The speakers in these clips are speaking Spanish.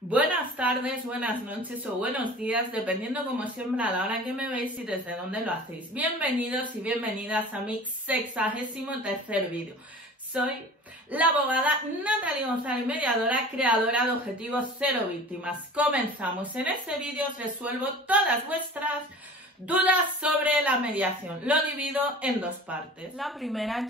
Buenas tardes, buenas noches o buenos días, dependiendo como siempre a la hora que me veis y desde dónde lo hacéis. Bienvenidos y bienvenidas a mi sexagésimo tercer vídeo. Soy la abogada Natalia González, mediadora, creadora de Objetivos Cero Víctimas. Comenzamos. En este vídeo resuelvo todas vuestras dudas sobre la mediación. Lo divido en dos partes. La primera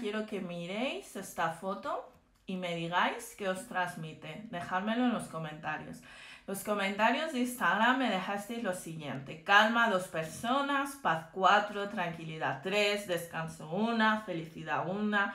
quiero que miréis esta foto y me digáis qué os transmite. Dejádmelo en los comentarios. Los comentarios de Instagram me dejasteis lo siguiente. Calma dos personas, paz cuatro, tranquilidad tres, descanso una, felicidad una,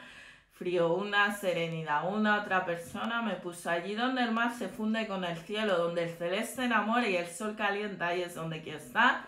frío una, serenidad una. Otra persona me puso allí donde el mar se funde con el cielo, donde el celeste enamora y el sol calienta, ahí es donde quiero estar.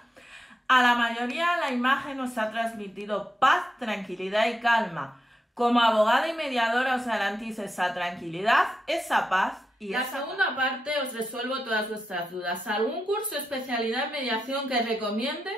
A la mayoría la imagen nos ha transmitido paz, tranquilidad y calma. Como abogada y mediadora os garantizo esa tranquilidad, esa paz y la segunda parte os resuelvo todas vuestras dudas. ¿Algún curso especialidad en mediación que recomiendes?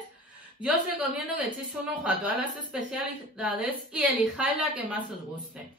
Yo os recomiendo que echéis un ojo a todas las especialidades y elijáis la que más os guste.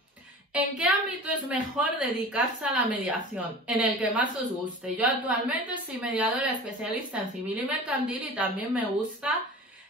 ¿En qué ámbito es mejor dedicarse a la mediación? En el que más os guste. Yo actualmente soy mediadora especialista en civil y mercantil y también me gusta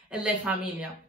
el de familia.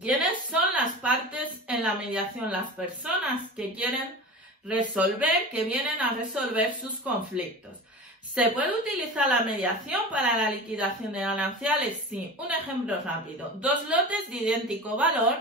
¿Quiénes son las partes en la mediación? Las personas que quieren resolver, que vienen a resolver sus conflictos. ¿Se puede utilizar la mediación para la liquidación de gananciales? Sí. Un ejemplo rápido. Dos lotes de idéntico valor.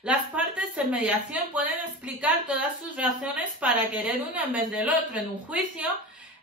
Las partes en mediación pueden explicar todas sus razones para querer uno en vez del otro en un juicio.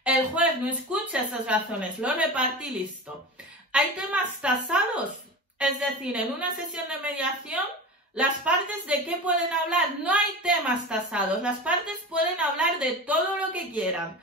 El juez no escucha esas razones, lo reparte y listo. ¿Hay temas tasados? Es decir, en una sesión de mediación, las partes de qué pueden hablar, no hay temas tasados, las partes pueden hablar de todo lo que quieran.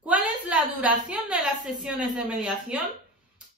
¿Cuál es la duración de las sesiones de mediación?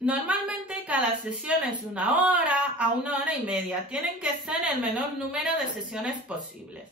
Normalmente cada sesión es una hora a una hora y media. Tienen que ser el menor número de sesiones posibles.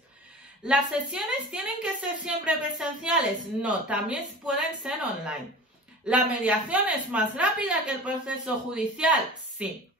¿Las sesiones tienen que ser siempre presenciales? No, también pueden ser online. ¿La mediación es más rápida que el proceso judicial? Sí.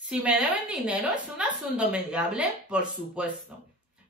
Si me deben dinero, ¿es un asunto mediable? Por supuesto.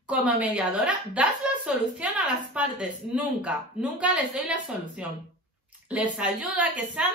Como mediadora, ¿das la solución a las partes? Nunca, nunca les doy la solución. Les ayuda a que sean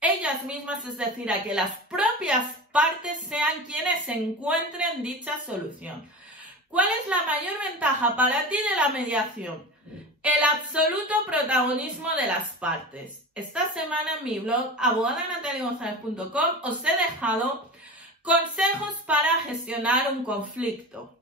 ellas mismas, es decir, a que las propias partes sean quienes encuentren dicha solución. ¿Cuál es la mayor ventaja para ti de la mediación? El absoluto protagonismo de las partes. Esta semana en mi blog abogadanataliagonzalez.com os he dejado Consejos para gestionar un conflicto.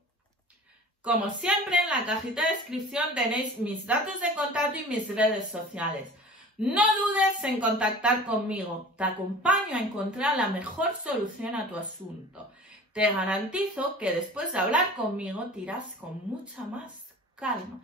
Como siempre, en la cajita de descripción tenéis mis datos de contacto y mis redes sociales. No dudes en contactar conmigo. Te acompaño a encontrar la mejor solución a tu asunto. Te garantizo que después de hablar conmigo tiras con mucha más calma.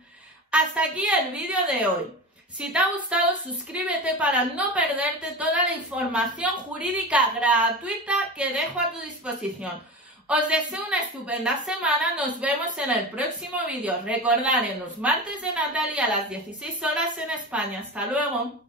Hasta aquí el vídeo de hoy. Si te ha gustado, suscríbete para no perderte toda la información jurídica gratuita que dejo a tu disposición. Os deseo una estupenda semana, nos vemos en el próximo vídeo. Recordad en los martes de Natalia a las 16 horas en España. Hasta luego.